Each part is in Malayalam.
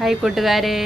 ഹായ് കൂട്ടുകാരെ.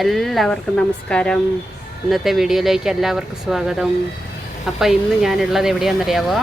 എല്ലാവർക്കും നമസ്കാരം. ഇന്നത്തെ വീഡിയോയിലേക്ക് എല്ലാവർക്കും സ്വാഗതം. അപ്പോൾ ഇന്ന് ഞാനുള്ളത് എവിടെയാണെന്നറിയാവോ?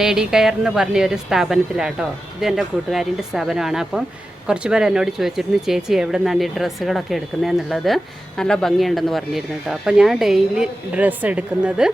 ലേഡി കെയർ എന്ന് പറഞ്ഞ ഒരു സ്ഥാപനത്തിലാട്ടോ. ഇത് എന്റെ കൂട്ടുകാരിന്റെ സ്ഥാപനമാണ്. അപ്പം കുറച്ച് പേർ എന്നോട് ചോദിച്ചിരുന്നു ചേച്ചി എവിടെ നിന്നാണ് ഈ ഡ്രസ്സുകളൊക്കെ എടുക്കുന്നതെന്നുള്ളത്? നല്ല ഭംഗിയുണ്ടെന്ന് പറഞ്ഞിരുന്നു കേട്ടോ. അപ്പോൾ ഞാൻ ഡെയിലി ഡ്രസ്സ് എടുക്കുന്നത്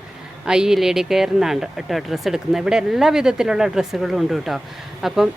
ഈ ലേഡി കെയറിനാണ് കേട്ടോ. ഡ്രസ്സ് എടുക്കുന്നത്. ഇവിടെ എല്ലാ വിധത്തിലുള്ള ഡ്രസ്സുകളും ഉണ്ട് കേട്ടോ. അപ്പം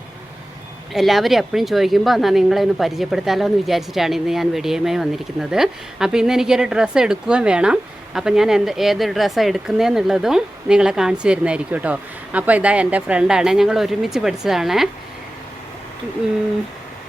എല്ലാവരും എപ്പോഴും ചോദിക്കുമ്പോൾ എന്നാൽ നിങ്ങളെ ഒന്ന് പരിചയപ്പെടുത്താമല്ലോ എന്ന് വിചാരിച്ചിട്ടാണ് ഇന്ന് ഞാൻ വെടിയുമായി വന്നിരിക്കുന്നത്. അപ്പോൾ ഇന്ന് എനിക്കൊരു ഡ്രസ്സ് എടുക്കുകയും വേണം. അപ്പോൾ ഞാൻ എന്ത് ഏത് ഡ്രസ്സാണ് എടുക്കുന്നതെന്നുള്ളതും നിങ്ങളെ കാണിച്ചു തരുന്നതായിരിക്കും കേട്ടോ. അപ്പോൾ ഇതാ എന്റെ ഫ്രണ്ടാണ് ഞങ്ങൾ ഒരുമിച്ച് പഠിച്ചതാണ്.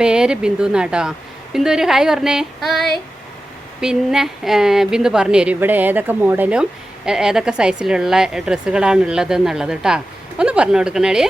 പേര് ബിന്ദു എന്നാട്ടോ ബിന്ദു ഒരു ഹായ് പറഞ്ഞേ. ഹായ്. പിന്നെ ബിന്ദു പറഞ്ഞു തരും. ഇവിടെ ഏതൊക്കെ മോഡലും ഏതൊക്കെ സൈസിലുള്ള ഡ്രസ്സുകളാണ് ഉള്ളത് എന്നുള്ളത് കേട്ടോ ഒന്ന് പറഞ്ഞു കൊടുക്കണേടി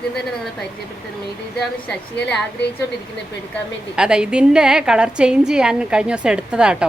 ആദ്യം തന്നെ നിങ്ങളെ പരിചയപ്പെടുത്തുന്നത് വേണ്ടി ഇതാണ് ശശികല ആഗ്രഹിച്ചുകൊണ്ടിരിക്കുന്നത് ഇപ്പൊ എടുക്കാൻ വേണ്ടി. അതെ ഇതിന്റെ കളർ ചേഞ്ച് ഞാൻ കഴിഞ്ഞ ദിവസം എടുത്തതാട്ടോ.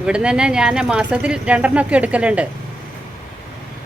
ഇവിടുന്ന് തന്നെ ഞാൻ മാസത്തിൽ രണ്ടെണ്ണമൊക്കെ എടുക്കലുണ്ട്.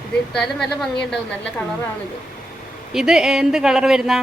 ഇത് ഇട്ടാലും നല്ല ഭംഗിയുണ്ടാവും നല്ല കളറാണ് ഇത്. ഇത് എന്ത് കളർ വരുന്ന?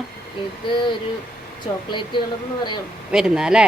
ഇത് ഒരു ചോക്ലേറ്റ് കളർ എന്ന് പറയാം. വരുന്ന അല്ലേ?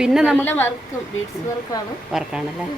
പിന്നെ നമ്മൾ വർക്കും ബീഡ്സ് വർക്കാണ്. വർക്കാണല്ലേ?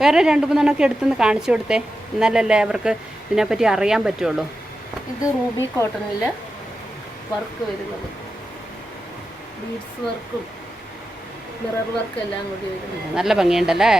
വേറെ രണ്ട് മൂന്നെണ്ണമൊക്കെ എടുത്തൊന്ന് കാണിച്ചു കൊടുത്തേ. എന്നാലല്ലേ അവർക്ക് ഇതിനെപ്പറ്റി അറിയാൻ പറ്റുള്ളൂ. ഇത് റൂബി കോട്ടണിൽ വർക്ക് വരുന്നത്. ബീഡ്സ് വർക്കും മിറർ വർക്കും എല്ലാം കൂടി വരുന്നത്. നല്ല ഭംഗിയുണ്ടല്ലേ?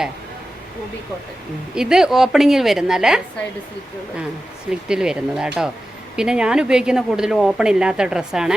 Ruby cotton. ഇത് ഓപ്പണിങ്ങിൽ വരുന്നല്ലേ? സൈഡ് സ്ലിറ്റുകൾ ആ സ്ലിറ്റിൽ വരുന്നത് കേട്ടോ. പിന്നെ ഞാൻ ഉപയോഗിക്കുന്ന കൂടുതലും ഓപ്പൺ ഇല്ലാത്ത ഡ്രസ്സാണ്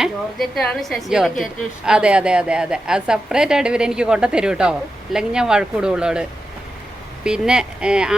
അതെ അതെ അതെ അതെ. അത് സെപ്പറേറ്റ് ആയിട്ട് ഇവരെ എനിക്ക് കൊണ്ടു തരും കേട്ടോ. അല്ലെങ്കിൽ ഞാൻ വഴക്കൂടുള്ളോട് പിന്നെ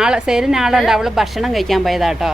ആൾ സെയിലിന് ആളുണ്ട്. അവൾ ഭക്ഷണം കഴിക്കാൻ പോയതാട്ടോ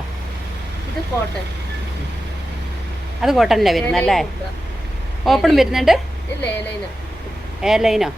ഇത് കോട്ടൺ അത് കോട്ടണിലെ വരുന്നല്ലേ ഓപ്പൺ വരുന്നുണ്ട്? എയർലൈനോ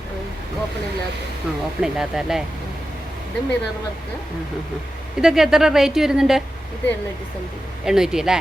ഓപ്പൺ ഇല്ലാത്ത. ആ ഓപ്പൺ ഇല്ലാത്ത അല്ലേ. ഇതൊക്കെ എത്ര റേറ്റ് വരുന്നുണ്ട്? എണ്ണൂറ്റി അല്ലേ.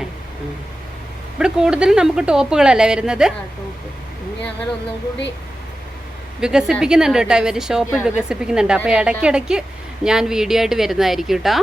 ഇവിടെ കൂടുതലും നമുക്ക് ടോപ്പുകളല്ലേ വരുന്നത്? വികസിപ്പിക്കുന്നുണ്ട് കേട്ടോ ഇവർ. ഷോപ്പ് വികസിപ്പിക്കുന്നുണ്ട്. അപ്പൊ ഇടയ്ക്കിടയ്ക്ക് ഞാൻ വീഡിയോ ആയിട്ട് വരുന്നതായിരിക്കും കേട്ടോ.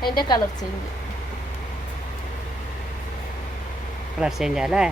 അതിന്റെ കളർ ചേഞ്ച് കളർ ചേഞ്ച് അല്ലേ?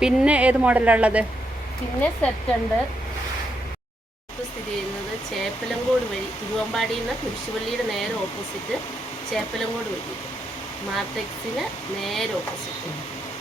പിന്നെ ഏത് മോഡലാണ് ഉള്ളത് പിന്നെ സെറ്റ് ഉണ്ട് സ്ഥിതി ചെയ്യുന്നത് ചേപ്പലങ്കോട് വഴി തിരുവമ്പാടിയിൽ നിന്ന് കുരിശുപള്ളിയുടെ നേരെ ഓപ്പോസിറ്റ് ചേപ്പലങ്കോട് വഴി. മാർട്ടെക്സിന് നേരെ ഓപ്പോസിറ്റ്.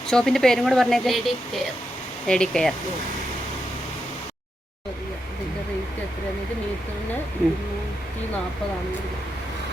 ഷോപ്പിന്റെ പേരും കൂടെ പറഞ്ഞേക്ക്. ലേഡി കെയർ ലേഡി കെയർ ഇതിന്റെ റേറ്റ് എത്രയാണ്? ഇത് മീറ്ററിന് നൂറ്റി നാൽപ്പതാണ്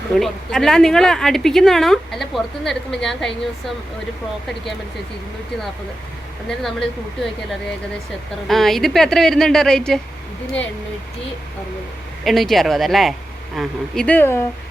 തുണി അല്ല നിങ്ങൾ അടുപ്പിക്കുന്നതാണോ? അല്ല പുറത്തുനിന്ന് എടുക്കുമ്പോൾ ഞാൻ കഴിഞ്ഞ ദിവസം ഒരു ഫ്രോക്ക് അടിക്കാൻ വേണ്ടി ഇരുന്നൂറ്റി നാൽപ്പത് അന്നേരം നമ്മൾ കൂട്ടി അറിയാം ഏകദേശം എത്ര ആ ഇതിപ്പോൾ എത്ര വരുന്നുണ്ട് റേറ്റ്? ഇതിന് എണ്ണൂറ്റി അറുപത്. എണ്ണൂറ്റി അറുപത് അല്ലേ? ആ ഇത്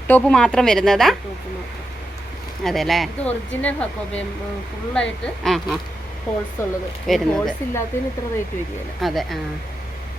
ടോപ്പ് മാത്രം വരുന്നതാ? അതെ അല്ലേ ഇത് ഒറിജിനൽ ഹക്കോബയം ഫുള്ളായിട്ട് ഹോൾസ് ഉള്ളത്. ഹോൾസ് ഇല്ലാത്തതിന് ഇത്ര റേറ്റ് വരികയില്ല. അതെ ആ.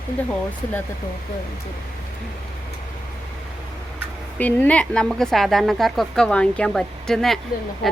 ഇതിന്റെ ഹോൾസ് ഇല്ലാത്ത ടോപ്പ് പിന്നെ നമുക്ക് സാധാരണക്കാർക്കൊക്കെ വാങ്ങിക്കാൻ പറ്റുന്ന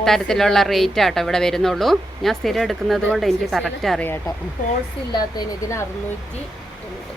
തരത്തിലുള്ള റേറ്റ് ആട്ടോ ഇവിടെ വരുന്നുള്ളൂ. ഞാൻ സ്ഥിരം എടുക്കുന്നത് കൊണ്ട് എനിക്ക് കറക്റ്റ് അറിയാട്ടോ കേട്ടോ ഹോൾസ് ഇല്ലാത്തതിന് ഇതിന് അറുന്നൂറ്റി ഉണ്ട്.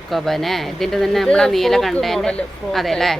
അക്കോബനെ ഇതിന്റെ തന്നെ നമ്മളാ നീല കണ്ടതിന്റെ അതെ അല്ലേ?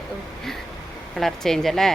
കളർ ചേഞ്ച് അല്ലേ?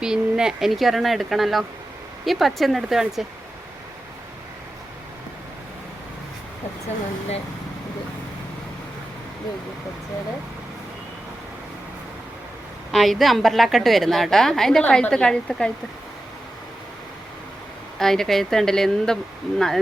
പിന്നെ എനിക്ക് ഒരെണ്ണം എടുക്കണമല്ലോ ഈ പച്ച ഒന്ന് എടുത്ത് കാണിച്ചേ. പച്ച നല്ല ഇത് ഇത് നോക്ക്, പച്ചയുടെ ആ ഇത് അമ്പർലാക്കട്ട് വരുന്ന കേട്ടോ. അതിന്റെ കഴുത്ത് കഴുത്ത് കഴുത്ത്. അതിന്റെ കഴുത്ത് കണ്ടില്ലേ? എന്ത്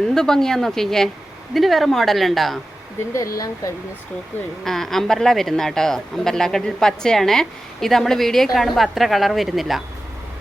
എന്ത് ഭംഗിയാന്ന് നോക്കിക്കേ. ഇതിന് വേറെ മോഡലുണ്ടോ? ഇതിന്റെ എല്ലാം കഴിഞ്ഞ സ്റ്റോക്ക് ആ അമ്പർല വരുന്ന കേട്ടോ. അമ്പർലാക്കട്ടിൽ കട്ടിൽ പച്ചയാണ്. ഇത് നമ്മൾ വീഡിയോ കാണുമ്പോൾ അത്ര കളർ വരുന്നില്ല.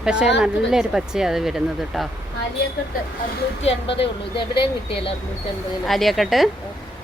പക്ഷേ നല്ലൊരു പച്ചയാണ് അത് വരുന്നത് കേട്ടോ. ആലിയക്കട്ട് അറുന്നൂറ്റി അൻപതേ ഉള്ളൂ. ഇത് എവിടെയും കിട്ടിയല്ലോ അറുന്നൂറ്റി ആലിയക്കട്ട്?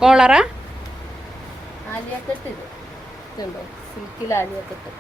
കോളറാ? ആലിയക്കട്ട് ഇത് ഇതുണ്ടോ? സിൽക്കിൽ ആലിയക്കട്ട്.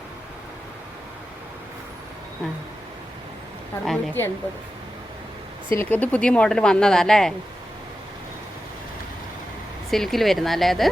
അറുന്നൂറ്റി അൻപത്. സിൽക്ക് ഇത് പുതിയ മോഡൽ വന്നതാ അല്ലേ? സിൽക്കിൽ വരുന്ന അല്ലേ അത്?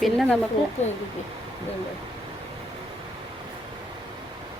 പിന്നെ നമുക്ക്?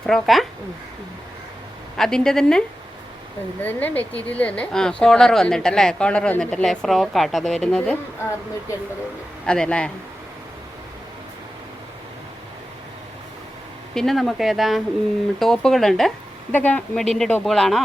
ഫ്രോക്കാ. അതിന്റെ തന്നെ ഇതിന്റെ തന്നെ മെറ്റീരിയൽ തന്നെ ആ കോളർ വന്നിട്ടല്ലേ? കോളർ വന്നിട്ടല്ലേ? ഫ്രോക്കാട്ടോ അത് വരുന്നത്? അറുന്നൂറ്റി അൻപതേ അതെ അല്ലേ പിന്നെ നമുക്ക് ഏതാ? ടോപ്പുകളുണ്ട്. ഇതൊക്കെ മിഡിന്റെ ടോപ്പുകളാണോ?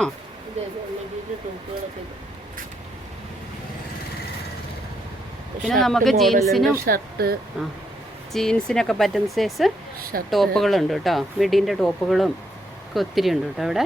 പിന്നെ നമുക്ക് ജീൻസിനും ഷർട്ട്. ജീൻസിനൊക്കെ പറ്റുന്ന സൈസ് ടോപ്പുകളുണ്ട് കേട്ടോ. മിഡിന്റെ ടോപ്പുകളും ഒക്കെ ഒത്തിരി ഉണ്ട് കേട്ടോ അവിടെ.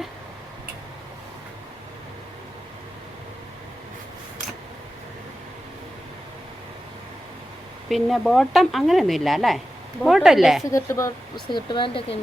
പിന്നെ ബോട്ടം അങ്ങനെയൊന്നും ഇല്ല അല്ലേ? ബോട്ടം ഇല്ലേ സിഗരറ്റ് പാന്റൊക്കെ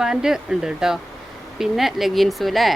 പാന്റ് ഉണ്ട് കേട്ടോ. പിന്നെ ലെഗിൻസും അല്ലേ?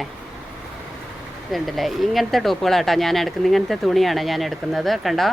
ഇതുണ്ടല്ലേ? ഇങ്ങനത്തെ ടോപ്പുകളാട്ടോ ഞാൻ എടുക്കുന്നത്. ഇങ്ങനത്തെ തുണിയാണ് ഞാൻ എടുക്കുന്നത്. കണ്ടോ?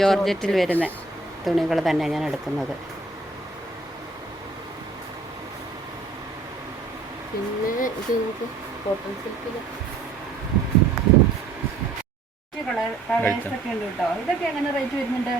ജോർജറ്റിൽ വരുന്ന തുണികൾ തന്നെ ഞാൻ എടുക്കുന്നത്. പിന്നെ ഇത് നമുക്ക് കോട്ടൺ സിൽക്കിൽ കളേഴ്സൊക്കെ ഉണ്ട് കേട്ടോ. ഇതൊക്കെ എങ്ങനെ റേറ്റ് വരുന്നുണ്ട്?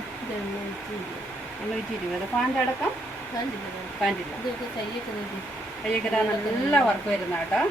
എണ്ണൂറ്റി ഇരുപത് പാന്റ് അടക്കം? പാന്റില്ല. നല്ല വർക്ക് വരുന്ന കേട്ടോ.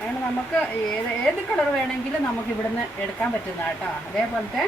അങ്ങനെ നമുക്ക് ഏത് ഏത് കളർ വേണമെങ്കിലും നമുക്ക് ഇവിടുന്ന് എടുക്കാൻ പറ്റുന്ന കേട്ടോ. അതേപോലത്തെ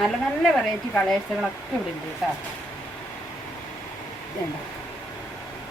നല്ല നല്ല വെറൈറ്റി കളേഴ്സുകളൊക്കെ ഇവിടെ ഉണ്ട് കേട്ടോ.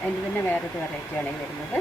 അതിന്റെ തന്നെ വേറൊരു വെറൈറ്റിയാണ് വരുന്നത്.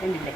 കണ്ടില്ലേ?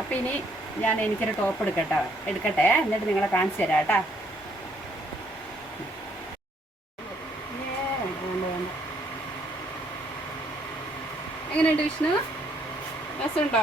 അപ്പം ഇനി ഞാൻ എനിക്കൊരു ടോപ്പ് എടുക്കട്ടെ. എടുക്കട്ടെ? എന്നിട്ട് നിങ്ങളെ കാണിച്ചു തരാം കേട്ടാ. എങ്ങനെയുണ്ട് വിഷ്ണു? രസമുണ്ടോ?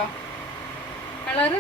കളറ്?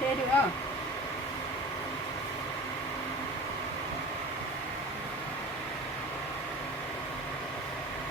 ചേരുവോ?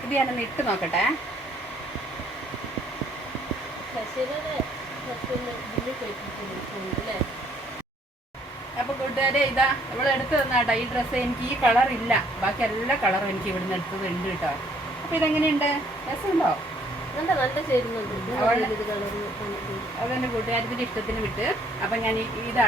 ഇത് ഞാനൊന്ന് ഇട്ട് നോക്കട്ടെ. ശശിയുടെ അല്ലേ അപ്പൊ കൂട്ടുകാരെ ഇതാ ഇവൾ എടുത്തു തന്നാട്ടോ. ഈ ഡ്രസ്സ് എനിക്ക് ഈ കളർ ഇല്ല. ബാക്കി എല്ലാ കളറും എനിക്ക് ഇവിടുന്ന് എടുത്തത് ഉണ്ട് കേട്ടോ. അപ്പൊ ഇതെങ്ങനെയുണ്ട്? രസമുണ്ടോ? അത് അവളുടെ- അതെന്റെ കൂട്ടുകാരത്തിന്റെ ഇഷ്ടത്തിന് വിട്ട്. അപ്പൊ ഞാൻ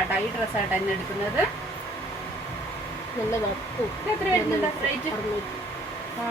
ഡൈ ഈ ഡ്രസ്സാട്ടോ ഇന്ന് എടുക്കുന്നത്. നല്ല വക്കും എത്ര വരുന്നുണ്ട്? റേറ്റ്? അറുന്നൂറ്റി. ആ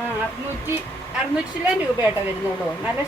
അറുന്നൂറ്റി രൂപ രൂപയാട്ടോ വരുന്നുള്ളൂ. നല്ല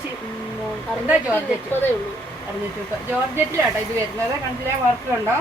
എന്താ ജോർജ്? അറുന്നൂറ്റി മുപ്പത് ജോർജറ്റിലാട്ടോ ഇത് വരുന്നത്. കണ്ടില്ലേ? വർക്ക് ഉണ്ടോ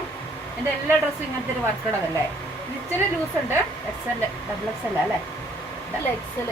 എന്റെ എല്ലാ ഡ്രസ്സും ഇങ്ങനത്തെ ഒരു വർക്കുള്ളതല്ലേ ഇച്ചിരി ലൂസ് ഉണ്ട് എക്സൽ ഡബിൾ അല്ലേ? അല്ല എക്സൽ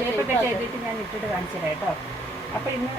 ഷേപ്പൊക്കെ ചെയ്തിട്ട് ഞാൻ ഇട്ടിട്ട് കാണിച്ചു തരാം കേട്ടോ. അപ്പോൾ ഇന്ന്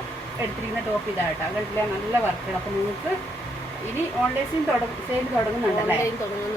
എടുത്തിരിക്കുന്ന ടോപ്പ് ഇതാട്ടോ കണ്ടില്ലേ നല്ല വർക്കുകൾ. അപ്പൊ നിങ്ങൾക്ക് ഇനി ഓൺലൈൻ സെയിൽ തുടങ്ങും സെയിൽ തുടങ്ങുന്നുണ്ടല്ലേ?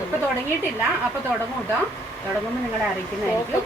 ഇപ്പൊ തുടങ്ങിയിട്ടില്ല. അപ്പൊ തുടങ്ങും കേട്ടോ. തുടങ്ങുമ്പോൾ നിങ്ങളെ അറിയിക്കുന്നതായിരിക്കും.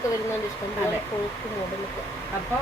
അപ്പൊ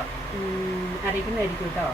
അറിയിക്കുന്നതായിരിക്കും കേട്ടോ.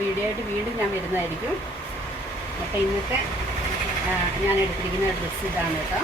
വീഡിയോ ആയിട്ട് വീണ്ടും ഞാൻ വരുന്നതായിരിക്കും. അപ്പോൾ ഇന്നത്തെ ഞാൻ എടുത്തിരിക്കുന്ന ഡ്രസ്സ് ഇതാണ് കേട്ടോ.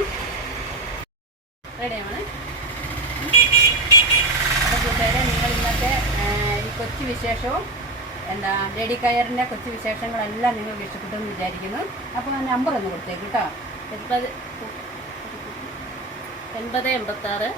റെഡിയാണ്. അപ്പോൾ കൂട്ടുകാരെ നിങ്ങൾ ഇന്നത്തെ ഈ കൊച്ചു വിശേഷവും എന്താ ലേഡി കയറിന്റെ കൊച്ചു വിശേഷങ്ങളെല്ലാം നിങ്ങൾക്ക് ഇഷ്ടപ്പെട്ടു എന്ന് വിചാരിക്കുന്നു. അപ്പോൾ ഞാൻ നമ്പർ ഒന്ന് കൊടുത്തേക്ക് കേട്ടോ. എൺപത് എൺപത് എൺപത്താറ്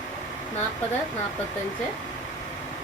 നാൽപ്പത് നാൽപ്പത്തഞ്ച്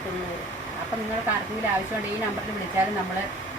തൊണ്ണൂറ്. അപ്പം നിങ്ങൾക്ക് ആർക്കെങ്കിലും ആവശ്യമുണ്ട് ഈ നമ്പറിൽ വിളിച്ചാലും നമ്മൾ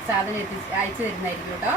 സാധനം എത്തി അയച്ചു തരുന്നതായിരിക്കും കേട്ടോ.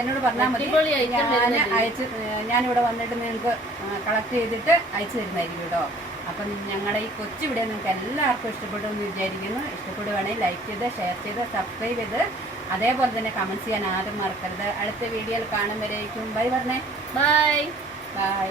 എന്നോട് പറഞ്ഞാൽ മതി. ഞാൻ. അയച്ച് ഞാനിവിടെ വന്നിട്ട് നിങ്ങൾക്ക് കളക്ട് ചെയ്തിട്ട് അയച്ചു തരുന്നതായിരിക്കും കേട്ടോ. അപ്പം ഞങ്ങളുടെ ഈ കൊച്ചു വീഡിയോ നിങ്ങൾക്ക് എല്ലാവർക്കും ഇഷ്ടപ്പെട്ടു എന്ന് വിചാരിക്കുന്നു. ഇഷ്ടപ്പെടുവാണെങ്കിൽ ലൈക്ക് ചെയ്ത് ഷെയർ ചെയ്ത് സബ്സ്ക്രൈബ് ചെയ്ത്. അതേപോലെ തന്നെ കമന്റ് ചെയ്യാൻ ആരും മറക്കരുത്. അടുത്ത വീഡിയോയിൽ കാണുമ്പോഴേക്കും ബൈ പറഞ്ഞേ. Bye bye